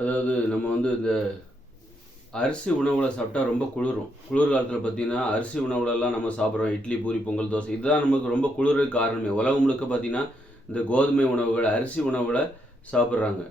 அதாவது நம்ம வந்து இந்த அரிசி உணவுகளை சாப்பிட்டா ரொம்ப குளிரும். குளிர் காலத்தில் பார்த்தீங்கன்னா அரிசி உணவுகளெல்லாம் நம்ம சாப்பிட்றோம். இட்லி பூரி பொங்கல் தோசை. இதுதான் நமக்கு ரொம்ப குளிருக்கு காரணமே. உலகம் முழுக்க பார்த்தீங்கன்னா இந்த கோதுமை உணவுகள் அரிசி உணவுகளை சாப்பிட்றாங்க.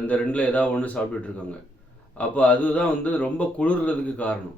இந்த ரெண்டில் ஏதாவது ஒன்று சாப்பிட்டுட்டு இருக்காங்க. அப்போ அதுதான் வந்து ரொம்ப குளிர்றதுக்கு காரணம்.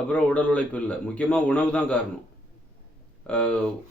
அப்புறம் உடல் உழைப்பு இல்லை. முக்கியமாக உணவு தான் காரணம்.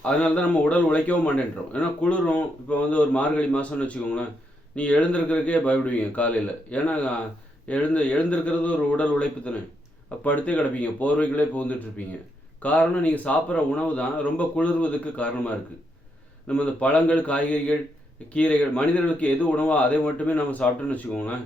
அதனால தான் நம்ம உடல் உழைக்கவும் மாட்டேன்றோம். ஏன்னா குளிரும். இப்போ வந்து ஒரு மார்கழி மாதம்னு வச்சுக்கோங்களேன். நீ எழுந்திருக்கிறதுக்கே பயப்படுவீங்க காலையில். ஏன்னா எழுந்து எழுந்திருக்கிறது ஒரு உடல் உழைப்பு தானே. அப்ப படுத்தே கிடப்பீங்க போர்வைகளே புகுந்துட்டு இருப்பீங்க காரணம் நீங்கள் சாப்பிட்ற உணவு தான் ரொம்ப குளிர்வதற்கு காரணமாக இருக்குது நம்ம இந்த பழங்கள் காய்கறிகள் கீரைகள் மனிதர்களுக்கு எது உணவோ அதை மட்டுமே நம்ம சாப்பிட்டோன்னு வச்சுக்கோங்களேன்.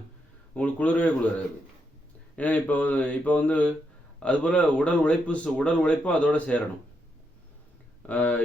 உங்களுக்கு குளிரவே குளிராது. ஏன்னா இப்போ இப்போ வந்து அதுபோல் உடல் உழைப்பு சு- உடல் உழைப்பும் அதோடு சேரணும்.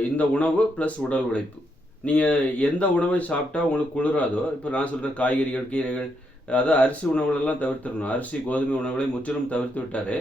இந்த உணவு ப்ளஸ் உடல் உழைப்பு. நீங்கள் எந்த உணவை சாப்பிட்டா உங்களுக்கு குளிராதோ இப்போ நான் சொல்கிறேன் காய்கறிகள் கீரைகள் அதாவது அரிசி உணவுகளெல்லாம் தவிர்த்துடணும். அரிசி கோதுமை உணவுகளை முற்றிலும் தவிர்த்து விட்டாலே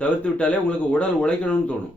தவிர்த்து விட்டாலே உங்களுக்கு உடல் உழைக்கணும்னு தோணும்.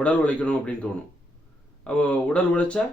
உடல் உழைக்கணும் அப்படின்னு தோணும். அப்போ உடல் உழைச்சா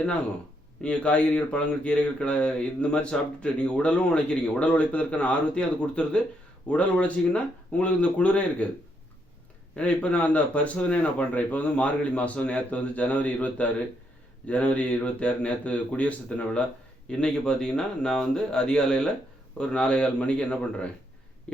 என்ன ஆகும்? நீங்கள் காய்கறிகள் பழங்கள் கீரைகள் கிளை இந்த மாதிரி சாப்பிட்டுட்டு நீங்கள் உடலும் உழைக்கிறீங்க. உடல் உழைப்பதற்கான ஆர்வத்தையும் அது கொடுத்துருது. உடல் உழைச்சிங்கன்னா உங்களுக்கு இந்த குளிரே இருக்காது. ஏன்னா இப்போ நான் அந்த பரிசோதனையை நான் பண்ணுறேன் இப்போ வந்து மார்கழி மாதம் நேற்று வந்து ஜனவரி இருபத்தாறு ஜனவரி இருபத்தாறு நேற்று குடியரசு தின விழா. இன்றைக்கி பார்த்தீங்கன்னா நான் வந்து அதிகாலையில் ஒரு நாலே கால் மணிக்கு என்ன பண்ணுறேன்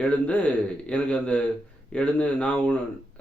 எழுந்து எனக்கு அந்த எழுந்து நான் உண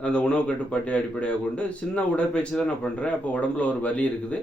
அந்த உணவு கட்டுப்பாட்டை அடிப்படையாக கொண்டு சின்ன உடற்பயிற்சி தான் நான் பண்ணுறேன் அப்போ உடம்புல ஒரு வலி இருக்குது.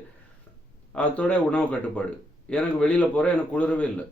அதோட உணவு கட்டுப்பாடு. எனக்கு வெளியில் போகிறேன் எனக்கு குளிரவே இல்லை.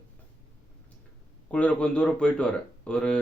குளிர கொஞ்சம் தூரம் போயிட்டு வரேன். ஒரு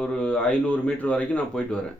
ஒரு ஐநூறு மீட்டர் வரைக்கும் நான் போயிட்டு வரேன்.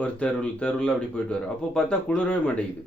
ஒரு தெருவில் தெருவில் அப்படி போயிட்டு வரேன். அப்போ பார்த்தா குளிரவே மாட்டேங்குது.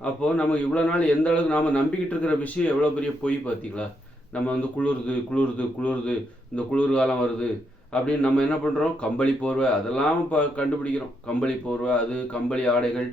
அப்போது நம்ம இவ்வளோ நாள் எந்த அளவுக்கு நாம் நம்பிக்கிட்டு இருக்கிற விஷயம் எவ்வளோ பெரிய பொய் பார்த்தீங்களா? நம்ம வந்து குளிருது குளிருது குளிருது இந்த குளிர் காலம் வருது அப்படின்னு நம்ம என்ன பண்ணுறோம் கம்பளி போர்வை அதெல்லாம் இப்போ கண்டுபிடிக்கிறோம். கம்பளி போர்வை அது கம்பளி ஆடைகள்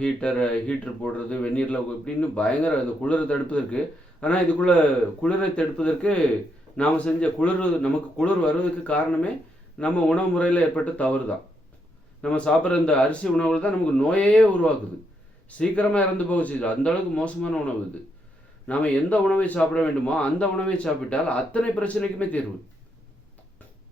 ஹீட்டர் ஹீட்டர் போடுறது வெந்நீரில் இப்படின்னு பயங்கர அந்த குளிரை தடுப்பதற்கு ஆனால் இதுக்குள்ளே குளிரை தடுப்பதற்கு நாம் செஞ்ச குளிர் நமக்கு குளிர் வருவதற்கு காரணமே நம்ம உணவு முறையில் ஏற்பட்ட தவறு தான் நம்ம சாப்பிட்ற இந்த அரிசி உணவுகள் தான் நமக்கு நோயையே உருவாக்குது. சீக்கிரமாக இறந்து போகுச்சு இது அந்த அளவுக்கு மோசமான உணவு இது நாம் எந்த உணவை சாப்பிட வேண்டுமோ அந்த உணவை சாப்பிட்டால் அத்தனை பிரச்சனைக்குமே தீர்வு.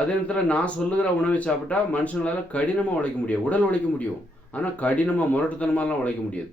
அதே நேரத்தில் நான் சொல்லுகிற உணவை சாப்பிட்டா மனுஷங்களால கடினமாக உழைக்க முடியும் உடல் உழைக்க முடியும். ஆனால் கடினமாக முரட்டுத்தனமாலாம் உழைக்க முடியாது.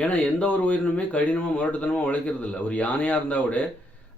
ஏன்னா எந்த ஒரு உயிரினமே கடினமாக முரட்டுத்தனமாக உழைக்கிறது இல்லை. ஒரு யானையாக இருந்தால் கூட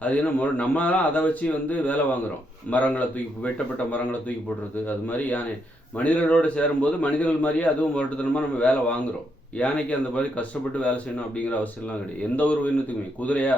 அது என்ன முர நம்ம அதை வச்சு வந்து வேலை வாங்குறோம். மரங்களை தூக்கி வெட்டப்பட்ட மரங்களை தூக்கி போடுறது. அது மாதிரி யானை மனிதர்களோடு சேரும்போது மனிதர்கள் மாதிரியே அதுவும் முரட்டுத்தனமாக நம்ம வேலை வாங்குறோம். யானைக்கு அந்த மாதிரி கஷ்டப்பட்டு வேலை செய்யணும் அப்படிங்கிற அவசியம்லாம் கிடையாது. எந்த ஒரு உயிரினத்துக்குமே. குதிரையா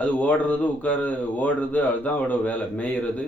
அது ஓடுறது உட்காரு ஓடுறது அதுதான் அதோட வேலை. மேயிறது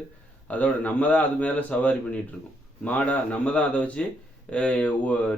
அதோட நம்ம தான் அது மேலே சவாரி பண்ணிகிட்டு இருக்கோம். மாடா நம்ம தான் அதை வச்சு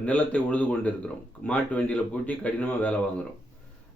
நிலத்தை உழுது கொண்டு இருக்கிறோம். மாட்டு வண்டியில் பூட்டி கடினமாக வேலை வாங்குறோம்.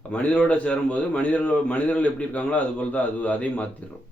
மனிதரோட சேரும்போது மனிதர்கள் மனிதர்கள் எப்படி இருக்காங்களோ அதுபோல் தான் அது அதையும் மாற்றிடுறோம்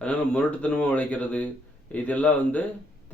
அதனால் முரட்டுத்தனமாக உழைக்கிறது இதெல்லாம் வந்து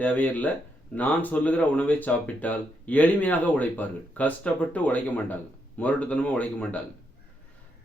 தேவையில்லை நான் சொல்லுகிற உணவை சாப்பிட்டால் எளிமையாக உழைப்பார்கள். கஷ்டப்பட்டு உழைக்க மாட்டாங்க முரட்டுத்தனமாக உழைக்க மாட்டாங்க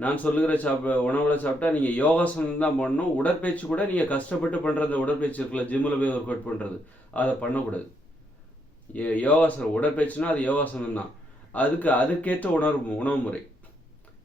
நான் சொல்லுகிற சாப்ப உணவில் சாப்பிட்டா நீங்கள் யோகாசனம் தான் பண்ணணும். உடற்பயிற்சி கூட நீங்கள் கஷ்டப்பட்டு பண்ணுற அந்த உடற்பயிற்சி இருக்குல்ல ஜிம்மில் போய் ஒர்க் அவுட் பண்ணுறது அதை பண்ணக்கூடாது. யோகாசனம் உடற்பயிற்சினா அது யோகாசனம் தான். அதுக்கு அதுக்கேற்ற உணர்வு உணவு முறை.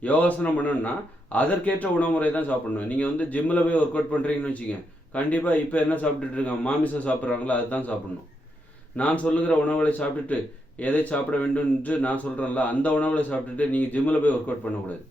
யோகாசனம் பண்ணணும்னா அதற்கேற்ற உணவு முறை தான் சாப்பிடணும். நீங்கள் வந்து ஜிம்மில் போய் ஒர்க் அவுட் பண்ணுறீங்கன்னு வச்சுக்கோங்க. கண்டிப்பாக இப்போ என்ன சாப்பிட்டுட்டு இருக்காங்க? மாமிசம் சாப்பிட்றாங்களோ? அதுதான் சாப்பிடணும். நான் சொல்லுகிற உணவுகளை சாப்பிட்டுட்டு எதை சாப்பிட வேண்டும் என்று நான் சொல்கிறேன்ல அந்த உணவுகளை சாப்பிட்டுட்டு நீங்கள் ஜிம்மில் போய் ஒர்க் அவுட் பண்ணக்கூடாது.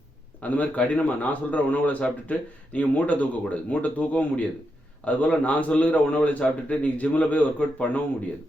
அந்த மாதிரி கடினமாக நான் சொல்கிற உணவுகளை சாப்பிட்டுட்டு நீங்கள் மூட்டை தூக்கக்கூடாது. மூட்டை தூக்கவும் முடியாது. அதுபோல் நான் சொல்லுகிற உணவுகளை சாப்பிட்டுட்டு நீங்கள் ஜிம்மில் போய் ஒர்க் அவுட் பண்ணவும் முடியாது.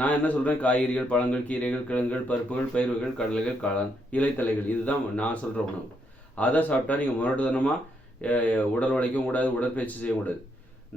நான் என்ன சொல்கிறேன் காய்கறிகள் பழங்கள் கீரைகள் கிழங்குகள் பருப்புகள் பயிர்கள் கடலைகள் காளான் இலைத்தலைகள் இதுதான் நான் சொல்கிற உணவு. அதை சாப்பிட்டா நீங்கள் முரட்டுத்தனமாக உடல் உழைக்கவும் கூடாது உடற்பயிற்சி செய்ய கூடாது.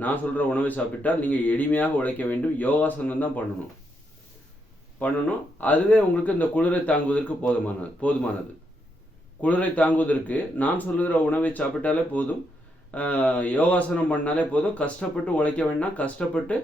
நான் சொல்கிற உணவை சாப்பிட்டால் நீங்கள் எளிமையாக உழைக்க வேண்டும். யோகாசனம் தான் பண்ணணும். பண்ணணும். அதுவே உங்களுக்கு இந்த குளிரை தாங்குவதற்கு போதுமானது போதுமானது. குளிரை தாங்குவதற்கு நான் சொல்லுகிற உணவை சாப்பிட்டாலே போதும். யோகாசனம் பண்ணாலே போதும். கஷ்டப்பட்டு உழைக்க வேண்டாம். கஷ்டப்பட்டு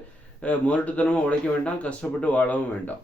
முரட்டுத்தனமாக உழைக்க வேண்டாம். கஷ்டப்பட்டு வாழவும் வேண்டாம்.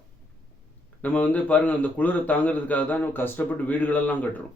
நம்ம வந்து பாருங்கள் அந்த குளிரை தாங்கிறதுக்காக தான் நம்ம கஷ்டப்பட்டு வீடுகளெல்லாம் கட்டுறோம்.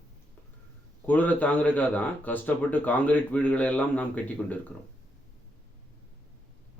குளிரை தாங்கிறதுக்காக தான் கஷ்டப்பட்டு காங்கிரீட் வீடுகளை எல்லாம் நாம் கட்டி கொண்டு இருக்கிறோம்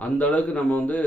அந்த அளவுக்கு நம்ம வந்து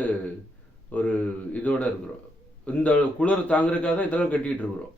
ஒரு இதோட இருக்கிறோம். இந்த குளிர் தாங்கிறதுக்காக தான் இதெல்லாம் கட்டிக்கிட்டு இருக்கிறோம்.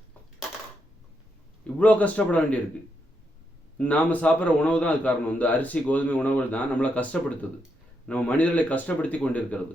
இவ்வளோ கஷ்டப்பட வேண்டியிருக்கு. நாம் சாப்பிட்ற உணவு தான் அது காரணம். இந்த அரிசி கோதுமை உணவுகள் தான் நம்மளை கஷ்டப்படுத்துது. நம்ம மனிதர்களை கஷ்டப்படுத்தி கொண்டிருக்கிறது.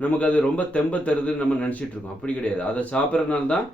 நமக்கு அது ரொம்ப தெம்ப தருதுன்னு நம்ம நினச்சிட்டு இருக்கோம். அப்படி கிடையாது. அதை சாப்பிட்றதுனால தான்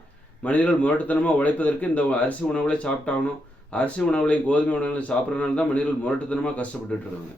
மனிதர்கள் முரட்டுத்தனமாக உழைப்பதற்கு இந்த அரிசி உணவுகளை சாப்பிட்டாகணும். அரிசி உணவுகளையும் கோதுமை உணவுகளையும் சாப்பிட்றதுனால தான் மனிதர்கள் முரட்டுத்தனமாக கஷ்டப்பட்டுட்டு இருக்காங்க.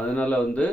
அதனால் வந்து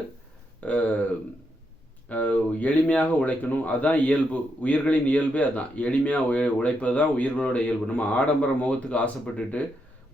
எளிமையாக உழைக்கணும். அதுதான் இயல்பு. உயிர்களின் இயல்பே அதுதான் எளிமையாக உழை உழைப்பது தான் உயிர்களோட இயல்பு. நம்ம ஆடம்பர முகத்துக்கு ஆசைப்பட்டுட்டு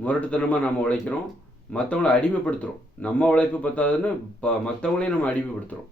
முரட்டுத்தனமாக நம்ம உழைக்கிறோம். மற்றவங்கள அடிமைப்படுத்துகிறோம் நம்ம உழைப்பு பத்தாதுன்னு ப மற்றவங்களையும் நம்ம அடிமைப்படுத்துகிறோம்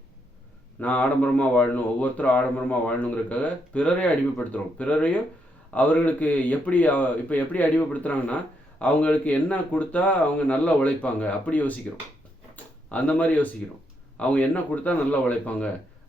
நான் ஆடம்பரமாக வாழணும். ஒவ்வொருத்தரும் ஆடம்பரமாக வாழணுங்கிறதுக்காக பிறரையும் அடிமைப்படுத்துகிறோம் பிறரையும் அவர்களுக்கு எப்படி இப்போ எப்படி அடிமைப்படுத்துகிறாங்கன்னா அவங்களுக்கு என்ன கொடுத்தா அவங்க நல்லா உழைப்பாங்க. அப்படி யோசிக்கிறோம். அந்த மாதிரி யோசிக்கிறோம் அவங்க என்ன கொடுத்தா நல்லா உழைப்பாங்க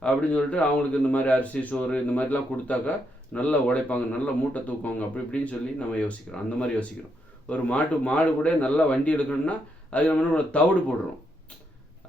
அப்படின்னு சொல்லிட்டு அவங்களுக்கு இந்த மாதிரி அரிசி சோறு இந்த மாதிரிலாம் கொடுத்தாக்கா நல்லா உழைப்பாங்க நல்லா மூட்டை தூக்குவாங்க அப்படி இப்படின்னு சொல்லி நம்ம யோசிக்கிறோம். அந்த மாதிரி யோசிக்கிறோம். ஒரு மாட்டு மாடு கூட நல்லா வண்டி எடுக்கணும்னா அதுக்கு நம்ம என்ன தவிடு போடுறோம்.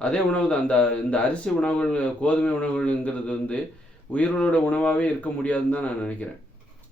அதே உணவு தான். அந்த இந்த அரிசி உணவுகள் கோதுமை உணவுகள்ங்கிறது வந்து உயிர்களோட உணவாகவே இருக்க முடியாதுன்னு தான் நான் நினைக்கிறேன்.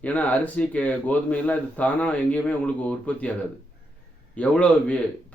ஏன்னா அரிசி கே கோதுமையெல்லாம் இது தானாக எங்கேயுமே உங்களுக்கு உற்பத்தி ஆகாது. எவ்வளோ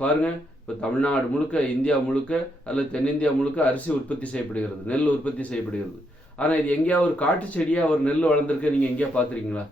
பாருங்கள் இப்போ தமிழ்நாடு முழுக்க இந்தியா முழுக்க அல்லது தென்னிந்தியா முழுக்க அரிசி உற்பத்தி செய்யப்படுகிறது நெல் உற்பத்தி செய்யப்படுகிறது. ஆனால் இது எங்கேயாவது ஒரு காட்டு செடியாக ஒரு நெல் வளர்ந்துருக்க நீங்கள் எங்கேயா பார்த்துருக்கீங்களா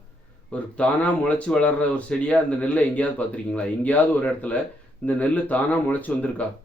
ஒரு தானாக முளைச்சி வளர்ற ஒரு செடியாக அந்த நெல்லை எங்கேயாவது பார்த்துருக்கீங்களா எங்கேயாவது ஒரு இடத்துல இந்த நெல் தானாக முளைச்சி வந்திருக்கா?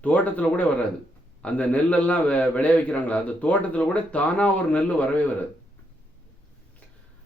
தோட்டத்தில் கூட வராது. அந்த நெல்லெல்லாம் வெ- விளைய வைக்கிறாங்களா? அந்த தோட்டத்தில் கூட தானாக ஒரு நெல் வரவே வராது.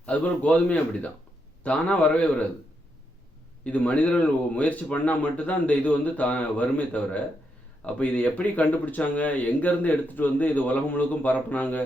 அதுபோல் கோதுமையும் அப்படிதான். தானாக வரவே வராது. இது மனிதர்கள் முயற்சி பண்ணால் மட்டும்தான் இந்த இது வந்து தா வருமே தவிர அப்போ இதை எப்படி கண்டுபிடிச்சாங்க? எங்கேருந்து எடுத்துகிட்டு வந்து இது உலகம் முழுக்கும் பரப்புனாங்க?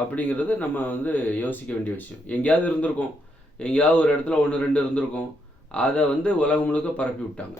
அப்படிங்கிறது நம்ம வந்து யோசிக்க வேண்டிய விஷயம். எங்கேயாவது இருந்திருக்கும். எங்கேயாவது ஒரு இடத்துல ஒன்று ரெண்டு இருந்திருக்கும். அதை வந்து உலகம் முழுக்க பரப்பி விட்டாங்க.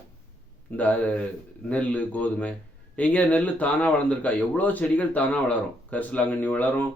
இந்த நெல் கோதுமை. எங்கேயா நெல் தானாக வளர்ந்துருக்கா? எவ்வளோ செடிகள் தானாக வளரும்? கரிசலாங்கண்ணி வளரும்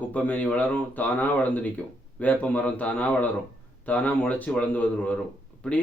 குப்பைமேனி வளரும் தானாக வளர்ந்து நிற்கும். வேப்ப மரம் தானாக வளரும். தானாக முளைச்சி வளர்ந்து வந்து வரும். இப்படி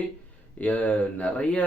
நிறைய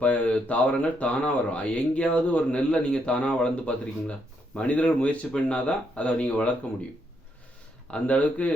ப தாவரங்கள் தானாக வரும். எங்கேயாவது ஒரு நெல்லை நீங்கள் தானாக வளர்ந்து பார்த்துருக்கீங்களா? மனிதர்கள் முயற்சி பண்ணாதான் அதை நீங்கள் வளர்க்க முடியும். அந்த அளவுக்கு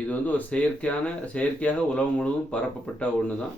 இது வந்து ஒரு செயற்கையான செயற்கையாக உலகம் முழுவதும் பரப்பப்பட்ட ஒன்று தான்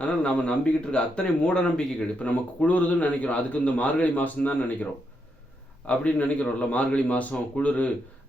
ஆனால் நம்ம நம்பிக்கிட்டு இருக்க அத்தனை மூட நம்பிக்கைகள். இப்போ நமக்கு குளிருதுன்னு நினைக்கிறோம். அதுக்கு இந்த மார்கழி மாதம் தான் நினைக்கிறோம். அப்படின்னு நினைக்கிறோம்ல மார்கழி மாதம் குளிர்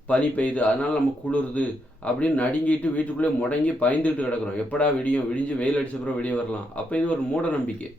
பனி பெய்யுது அதனால் நம்ம குளிருது அப்படின்னு நடுங்கிட்டு வீட்டுக்குள்ளே முடங்கி பயந்துட்டு கிடக்குறோம். எப்படா விடியும்? விடிஞ்சு வெயில் அடிச்சப்புறம் வெளியே வரலாம். அப்போ இது ஒரு மூட நம்பிக்கை.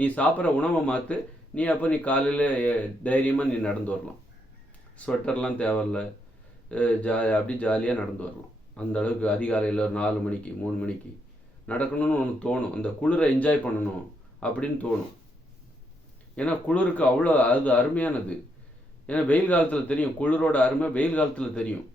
நீ சாப்பிட்ற உணவை மாற்று நீ அப்போ நீ காலையில் தைரியமாக நீ நடந்து வரலாம். ஸ்வெட்டர்லாம் தேவையில்ல. ஜா அப்படி ஜாலியாக நடந்து வரலாம். அந்த அளவுக்கு அதிகாலையில் ஒரு நாலு மணிக்கு மூணு மணிக்கு. நடக்கணும்னு ஒன்று தோணும். அந்த குளிரை என்ஜாய் பண்ணணும் அப்படின்னு தோணும். ஏன்னா குளிருக்கு அவ்வளோ அது அருமையானது. ஏன்னா வெயில் காலத்தில் தெரியும் குளிரோட அருமை வெயில் காலத்தில் தெரியும்.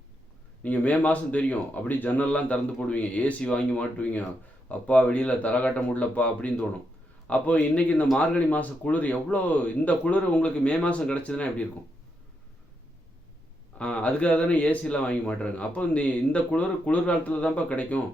நீங்கள் மே மாதம் தெரியும் அப்படி ஜன்னல்லாம் திறந்து போடுவீங்க ஏசி வாங்கி மாட்டுவீங்க அப்பா வெளியில் தலை காட்ட முடியலப்பா அப்படின்னு தோணும். அப்போ இன்னைக்கு இந்த மார்கழி மாத குளிர் எவ்வளோ இந்த குளிர் உங்களுக்கு மே மாதம் கிடச்சதுன்னா எப்படி இருக்கும்? அதுக்காக தானே ஏசிலாம் வாங்கி மாட்டுறாங்க. அப்போ இந்த இந்த குளிர் குளிர் காலத்தில் தான்ப்பா கிடைக்கும்.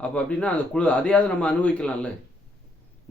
அப்போ அப்படின்னா அந்த குளிர் அதையாவது நம்ம அனுபவிக்கலாம்ல?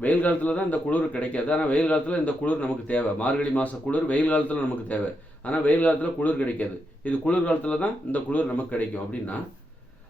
வெயில் காலத்தில் தான் இந்த குளிர் கிடைக்காது. ஆனால் வெயில் காலத்தில் இந்த குளிர் நமக்கு தேவை. மார்கழி மாத குளிர் வெயில் காலத்தில் நமக்கு தேவை. ஆனால் வெயில் காலத்தில் குளிர் கிடைக்காது. இது குளிர் காலத்தில் தான் இந்த குளிர் நமக்கு கிடைக்கும். அப்படின்னா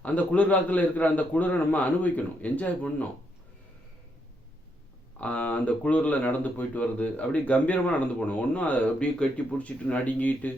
அந்த குளிர் காலத்தில் இருக்கிற அந்த குளிரை நம்ம அனுபவிக்கணும். என்ஜாய் பண்ணணும். அந்த குளிரில் நடந்து போயிட்டு வர்றது. அப்படி கம்பீரமாக நடந்து போகணும். ஒன்றும் அதை அப்படியே கட்டி பிடிச்சிட்டு நடுங்கிட்டு.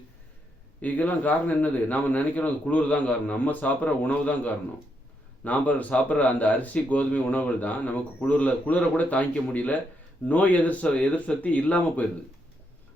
இதுக்கெல்லாம் காரணம் என்னது? நாம் நினைக்கிறோம் குளிர் தான் காரணம். நம்ம சாப்பிட்ற உணவு தான் காரணம். நாம் சாப்பிட்ற அந்த அரிசி கோதுமை உணவுகள் தான் நமக்கு குளிரில் குளிரை கூட தாங்கிக்க முடியல. நோய் எதிர் ச- சக்தி இல்லாமல் போயிடுது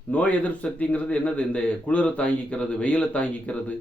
நோய் எதிர்ப்பு சக்திங்கிறது என்னது? இந்த குளிரை தாங்கிக்கிறது வெயிலை தாங்கிக்கிறது.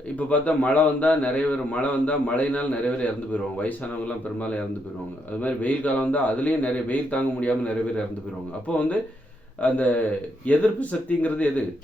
இப்போ பார்த்தா மழை வந்தால் நிறைய பேர் மழை வந்தால் மழையினால் நிறைய பேர் இறந்து போயிடுவாங்க வயசானவங்கலாம் பெரும்பாலும் இறந்து போயிடுவாங்க அது மாதிரி வெயில் காலம் வந்தால் அதுலேயும் நிறைய வெயில் தாங்க முடியாமல் நிறைய பேர் இறந்து போயிடுவாங்க அப்போ வந்து அந்த எதிர்ப்பு சக்திங்கிறது எது?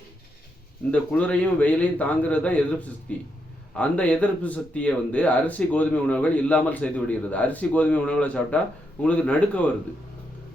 இந்த குளிரையும் வெயிலையும் தாங்கிறது தான் எதிர்ப்பு சக்தி. அந்த எதிர்ப்பு சக்தியை வந்து அரிசி கோதுமை உணவுகள் இல்லாமல் செய்து விடுகிறது. அரிசி கோதுமை உணவுகளை சாப்பிட்டா உங்களுக்கு நடுக்க வருது.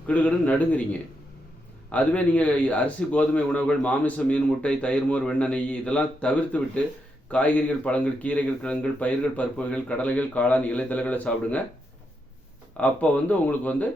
கிடுகிடுன்னு நடுங்குறீங்க. அதுவே நீங்கள் அரிசி கோதுமை உணவுகள் மாமிசம் மீன் முட்டை தயிர் மோர் வெண்ணெய் இதெல்லாம் தவிர்த்து விட்டு காய்கறிகள் பழங்கள் கீரைகள் கிழங்குகள் பயிர்கள் பருப்பு வகைகள் கடலைகள் காளான் இலைத்தலைகளை சாப்பிடுங்க. அப்போ வந்து உங்களுக்கு வந்து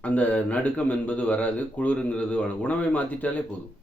அந்த நடுக்கம் என்பது வராது. குளிருங்கிறது உணவை மாற்றிட்டாலே போதும்.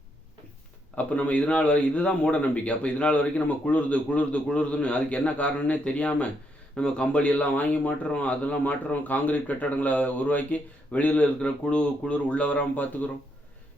அப்போ நம்ம இதனால் வரை இதுதான் மூட நம்பிக்கை. அப்போ இதனால் வரைக்கும் நம்ம குளிருது குளிருது குளிருதுன்னு அதுக்கு என்ன காரணம்னே தெரியாமல் நம்ம கம்பளி எல்லாம் வாங்கி மாட்டுறோம் அதெல்லாம் மாட்டுறோம் காங்கிரீட் கட்டடங்களை உருவாக்கி வெளியில் இருக்கிற குழு குளிர் உள்ள வராமல் பார்த்துக்கிறோம்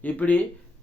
இப்படி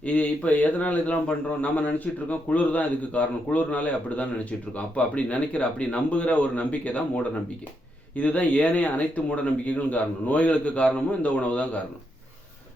இது இப்போ எதனால் இதெல்லாம் பண்ணுறோம் நம்ம நினச்சிட்டு இருக்கோம் குளிர் தான் இதுக்கு காரணம். குளிர்னாலே அப்படி தான் நினச்சிட்டு இருக்கோம். அப்போ அப்படி நினைக்கிற அப்படி நம்புகிற ஒரு நம்பிக்கை தான் மூட நம்பிக்கை. இதுதான் ஏனைய அனைத்து மூட நம்பிக்கைகளும் காரணம். நோய்களுக்கு காரணமும் இந்த உணவு தான் காரணம்.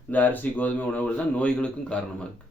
இந்த அரிசி கோதுமை உணவுகள் தான் நோய்களுக்கும் காரணமாக இருக்குது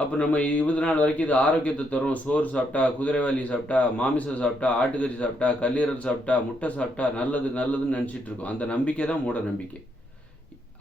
அப்போ நம்ம இருபது நாள் வரைக்கும் இது ஆரோக்கியத்தை தரும். சோறு சாப்பிட்டா குதிரைவாலி சாப்பிட்டா மாமிசம் சாப்பிட்டா ஆட்டுக்கறி சாப்பிட்டா கல்லீரல் சாப்பிட்டா முட்டை சாப்பிட்டா நல்லது நல்லதுன்னு நினச்சிட்டு இருக்கோம். அந்த நம்பிக்கை தான் மூட நம்பிக்கை.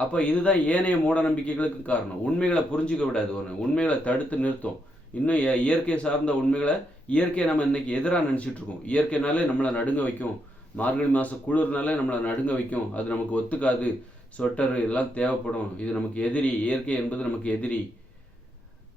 அப்போ இதுதான் ஏனைய மூட நம்பிக்கைகளுக்கு காரணம். உண்மைகளை புரிஞ்சிக்க விடாது ஒன்று உண்மைகளை தடுத்து நிறுத்தும். இன்னும் இயற்கை சார்ந்த உண்மைகளை இயற்கையை நம்ம இன்னைக்கு எதிராக நினச்சிட்டு இருக்கோம். இயற்கைனாலே நம்மளை நடுங்க வைக்கும். மார்கழி மாதம் குளிர்னாலே நம்மளை நடுங்க வைக்கும். அது நமக்கு ஒத்துக்காது. ஸ்வெட்டர் இதெல்லாம் தேவைப்படும். இது நமக்கு எதிரி. இயற்கை என்பது நமக்கு எதிரி.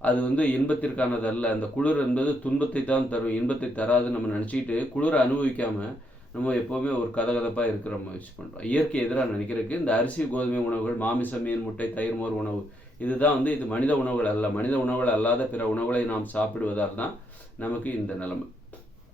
அது வந்து இன்பத்திற்கானது அல்ல. அந்த குளிர் என்பது துன்பத்தை தான் தரும் இன்பத்தை தராதுன்னு நம்ம நினச்சிக்கிட்டு குளிரை அனுபவிக்காமல் நம்ம எப்போவுமே ஒரு கதகதப்பாக இருக்கிற முயற்சி பண்ணுறோம் இயற்கை எதிராக நினைக்கிறதுக்கு இந்த அரிசி கோதுமை உணவுகள் மாமிசம் மீன் முட்டை தயிர் மோர் உணவு இதுதான் வந்து இது மனித உணவுகள் அல்ல. மனித உணவுகள் அல்லாத பிற உணவுகளை நாம் சாப்பிடுவதால் தான் நமக்கு இந்த நிலைமை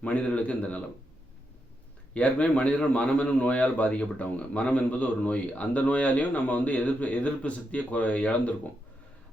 மனிதர்களுக்கு இந்த நிலைமை. ஏற்கனவே மனிதர்கள் மனமெனும் நோயால் பாதிக்கப்பட்டவங்க. மனம் என்பது ஒரு நோய். அந்த நோயாலையும் நம்ம வந்து எதிர்ப்பு எதிர்ப்பு சக்தியை இழந்திருக்கோம்.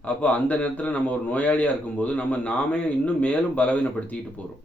அப்போ அந்த நேரத்தில் நம்ம ஒரு நோயாளியாக இருக்கும்போது நம்ம நாமே இன்னும் மேலும் பலவீனப்படுத்திக்கிட்டு போகிறோம்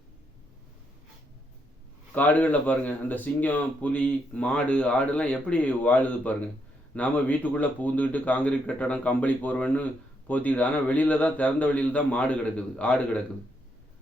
காடுகளில் பாருங்கள் அந்த சிங்கம் புலி மாடு ஆடுலாம் எப்படி வாழுது பாருங்கள் நாம் வீட்டுக்குள்ளே பூந்துக்கிட்டு காங்கிரீட் கட்டடம் கம்பளி போர்வன்னு போத்திக்கிட்டு ஆனால் வெளியில் தான் திறந்த வெளியில் தான் மாடு கிடக்குது ஆடு கிடக்குது.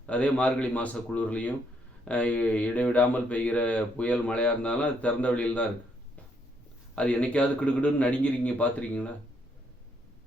அதே மார்கழி மாத குளிர்லையும் இடைவிடாமல் பெய்கிற புயல் மழையாக இருந்தாலும் அது திறந்த வெளியில் தான் இருக்குது அது என்னைக்காவது கிடுகிடுன்னு நடுங்கிறீங்க பார்த்துருக்கீங்களா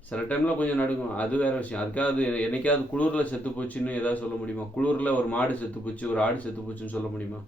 சில டைமில் கொஞ்சம் நடக்கும் அது வேறு விஷயம். அதுக்காவது என்னைக்காவது குளிரில் செத்து போச்சுன்னு ஏதாவது சொல்ல முடியுமா? குளிரில் ஒரு மாடு செத்து போச்சு ஒரு ஆடு செத்து போச்சுன்னு சொல்ல முடியுமா?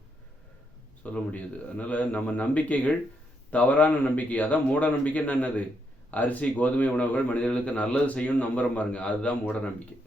சொல்ல முடியாது. அதனால் நம்ம நம்பிக்கைகள் தவறான நம்பிக்கை. அதான் மூட நம்பிக்கைன்னு என்னது? அரிசி கோதுமை உணவுகள் மனிதர்களுக்கு நல்லது செய்யும்னு நம்புகிற பாருங்க. அதுதான் மூட நம்பிக்கை.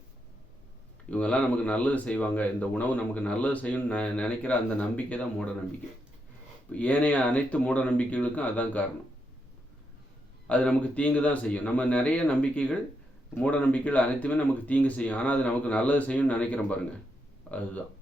இவங்கெல்லாம் நமக்கு நல்லது செய்வாங்க. இந்த உணவு நமக்கு நல்லது செய்யும்னு நெ- நினைக்கிற அந்த நம்பிக்கை தான் மூட நம்பிக்கை. ஏனைய அனைத்து மூட நம்பிக்கைகளுக்கும் அதான் காரணம். அது நமக்கு தீங்கு தான் செய்யும். நம்ம நிறைய நம்பிக்கைகள் மூட நம்பிக்கைகள் அனைத்துமே நமக்கு தீங்கு செய்யும். ஆனால் அது நமக்கு நல்லது செய்யும்னு நினைக்கிறோம் பாருங்கள் அதுதான்.